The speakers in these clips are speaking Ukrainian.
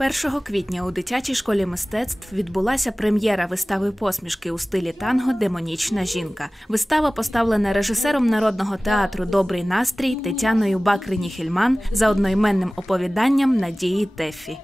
1 квітня у дитячій школі мистецтв відбулася прем'єра вистави посмішки у стилі танго Демонічна жінка. Вистава поставлена режисером народного театру Добрий настрій Тетяною Бакрині Хільман за одноіменним оповіданням Надії Тефі.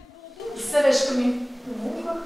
з сережками в вухах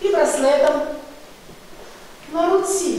і браслетом на руці,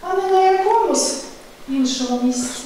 а не на якомусь іншому місці.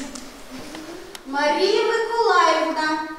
Марія Миколаївна.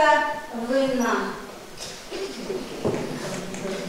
Ласка, вина.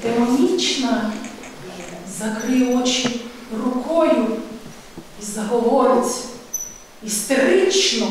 Демонічна закриє очі рукою і заговорить істерично.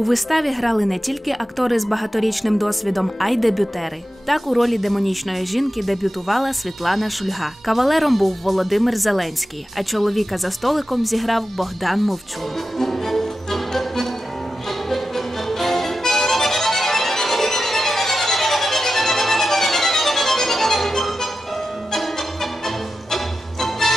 У виставі грали не тільки актори з багаторічним досвідом, а й дебютери. Так у ролі демонічної жінки дебютувала Світлана Шульга. Кавалером був Володимир Зеленський, а чоловіка за столиком зіграв Богдан Мовчун.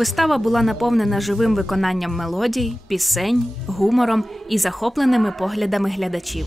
Вистава була наповнена живим виконанням мелодій, пісень, гумором і захопленими поглядами глядачів.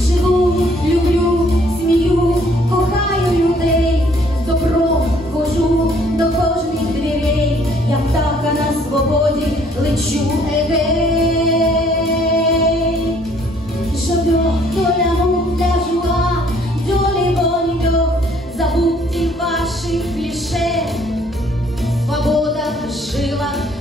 Живу, люблю, смію, кохаю людей, добром хожу до кожних дверей, я птаха на свободі лечу егей.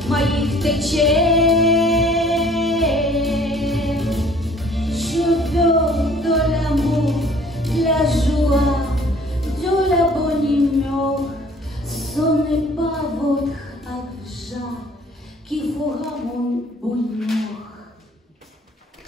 Моїх тече. Je veux de l'amour, de la joie, de la bonne humeur.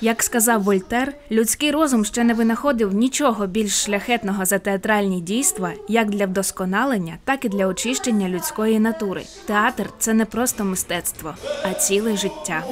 Як сказав Вольтер, людський розум ще не винаходив нічого більш шляхетного за театральні дійства, як для вдосконалення, так і для очищення людської натури. Театр це не просто мистецтво, а ціле життя.